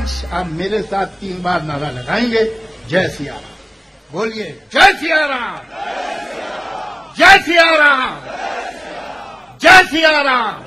आज आप मेरे साथ तीन बार नारा लगाएँगे। जय सिया राम बोलिए, जय सिया राम जय सिया राम जय सिया राम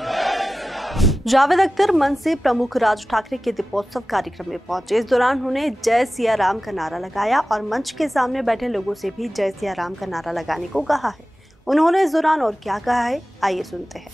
जावेद अख्तर मंच से प्रमुख राज ठाकरे के दीपोत्सव कार्यक्रम में पहुँचे। इस दौरान उन्होंने जय सिया राम का नारा लगाया और मंच के सामने बैठे लोगों से भी जय सिया राम का नारा लगाने को कहा है। उन्होंने इस दौरान और क्या कहा है, आइए सुनते हैं।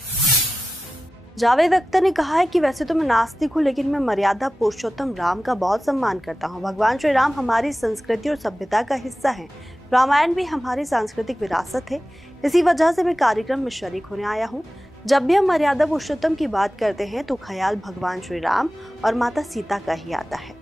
जावेद अख्तर ने कहा है कि वैसे तो मैं नास्तिक हूँ, लेकिन मैं मर्यादा पुरुषोत्तम राम का बहुत सम्मान करता हूँ। भगवान श्री राम हमारी संस्कृति और सभ्यता का हिस्सा है। रामायण भी हमारी सांस्कृतिक विरासत है। इसी वजह से मैं कार्यक्रम में शरीक होने आया हूँ। जब भी हम मर्यादा पुरुषोत्तम की बात करते हैं तो ख्याल भगवान श्री राम और माता सीता का ही आता है।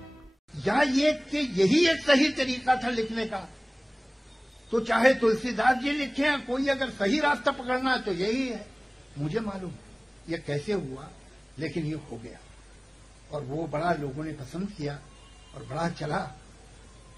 या कि यही एक सही तरीका था लिखने का? तो चाहे तुलसीदास जी लिखे, कोई अगर सही रास्ता पकड़ना है तो यही है। मुझे मालूम ये कैसे हुआ, लेकिन ये हो गया। और वो बड़ा लोगों ने पसंद किया और बड़ा चला।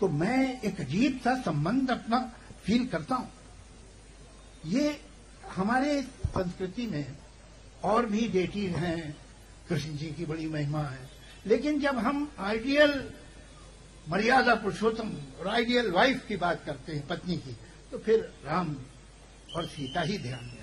तो मैं एक अजीब सा संबंध अपना फील करता हूँ। ये हमारे संस्कृति में और भी डेटीज हैं, कृष्ण जी की बड़ी महिमा है। लेकिन जब हम आइडियल मर्यादा पुरुषोत्तम और आइडियल वाइफ की बात करते हैं, पत्नी की तो फिर राम और सीता ही ध्यान में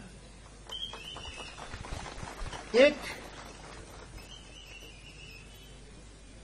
एक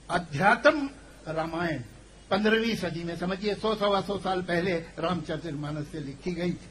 अध्यात्म रामायण, पंद्रहवीं सदी में, समझिए, सौ सवा सौ साल पहले रामचरित मानस से लिखी गई थी।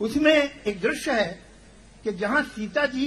उसमें एक दृश्य है कि जहाँ सीता जी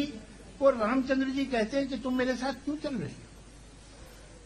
को रामचंद्र जी कहते हैं कि तुम मेरे साथ क्यों चल रही हो?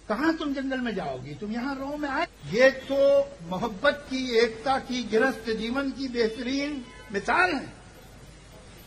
कहाँ तुम जंगल में जाओगी? तुम यहाँ रो में आए? ये तो मोहब्बत की, एकता की, गिरस्त जीवन की बेहतरीन मिसाल है।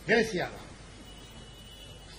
जय सिया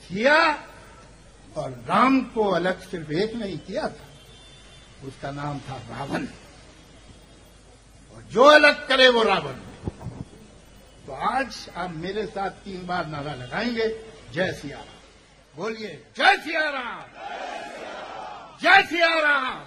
सिया और राम को अलग सिर्फ़ एक नहीं किया था। उसका नाम था रावण। और जो अलग करे वो रावण। तो आज आप मेरे साथ तीन बार नारा लगाएँगे, जय सिया राम बोलिए, जय सिया राम जय सिया राम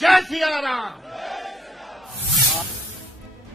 जय सिया राम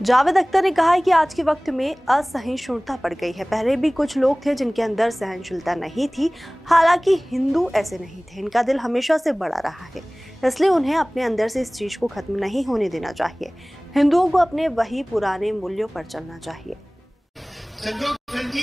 जावेद अख्तर ने कहा है कि आज के वक्त में असहिष्णुता पड़ गई है। पहले भी कुछ लोग थे जिनके अंदर सहनशीलता नहीं थी, हालाँकि हिंदू ऐसे नहीं थे। इनका दिल हमेशा से बड़ा रहा है, इसलिए उन्हें अपने अंदर से इस चीज़ को खत्म नहीं होने देना चाहिए। हिंदुओं को अपने वही पुराने मूल्यों पर चलना चाहिए।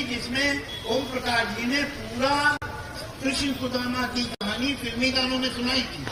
जिसमें ओम प्रकाश जी ने पूरा कृष्ण की कहानी फिल्मी गानों में सुनाई थी।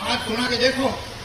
आज सुना के देखो।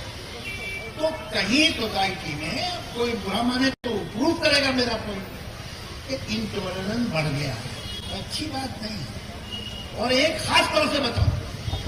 तो कहीं सोसाइटी में कोई बुरा माने तो प्रूव करेगा मेरा पॉइंट इंटॉलरेंस बढ़ गया है। अच्छी बात नहीं। और एक खास तौर से बताऊँ,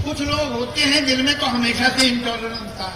कुछ लोग होते हैं जिनमें तो हमेशा से इंटॉलरेंस था।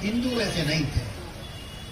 हिंदू ऐसे नहीं थे।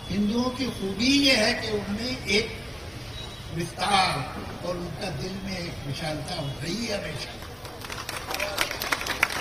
हिंदुओं की खूबी ये है कि उनमें एक विस्तार और उनका दिल में एक विशालता हो रही है हमेशा।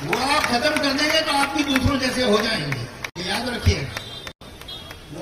वो आप खत्म कर देंगे तो आप भी दूसरों जैसे हो जाएँगे। याद रखिएगा।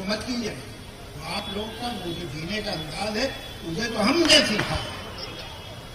मत कीजिए। तो आप लोग का, वो जो जीने का अंदाज है, उसे तो हमने सीखा।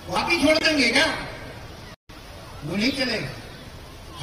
वो आप ही छोड़ देंगे क्या? वो नहीं चलेगा।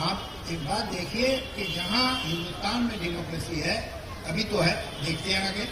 आप एक बात देखिए कि जहाँ हिंदुस्तान में डेमोक्रेसी है, अभी तो है, देखते हैं आगे।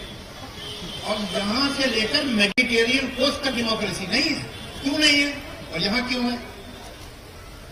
और जहाँ से लेकर मेडिटेरियन कोस्ट तक डेमोक्रेसी नहीं है, क्यों नहीं है? और यहाँ क्यों है?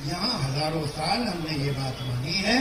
यहाँ हज़ारों साल हमने ये बात मानी है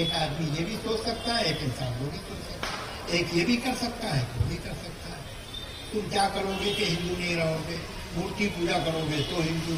एक आदमी ये भी सोच सकता है, एक इंसान वो भी सोच सकता है। एक ये भी कर सकता है, वो भी कर सकता है। तुम क्या करोगे कि हिंदू नहीं रहोगे? मूर्ति पूजा करोगे तो हिंदू,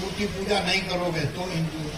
मूर्ति पूजा नहीं करोगे तो हिंदू।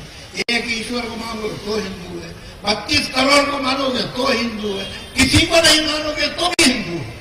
एक ईश्वर को मानोगे तो हिंदू है। बत्तीस करोड़ को मानोगे तो हिंदू है। किसी को नहीं मानोगे तो भी हिंदू है।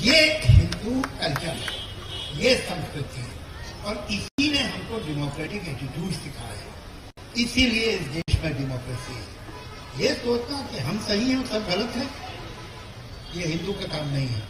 ये हिंदू कल्चर है। ये संस्कृति है। और इसी ने हमको डेमोक्रेटिक एटीट्यूड सिखाया है। इसीलिए इस देश में डेमोक्रेसी है। ये सोचना कि हम सही हैं सब गलत है। ये हिंदू का काम नहीं है।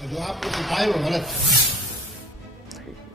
तो जो आपको सिखाए वो गलत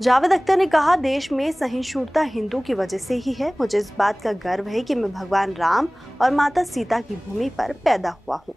जावेद अख्तर ने कहा, देश में सहिष्णुता हिंदू की वजह से ही है। मुझे इस बात का गर्व है कि मैं भगवान राम और माता सीता की भूमि पर पैदा हुआ हूँ।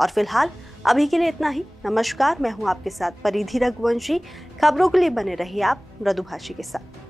और फ़िलहाल, अभी के लिए इतना ही। नमस्कार, मैं हूँ आपके साथ परिधि रघुवंशी। खबरों के लिए बने रहिए आप मृदुभाषी के साथ।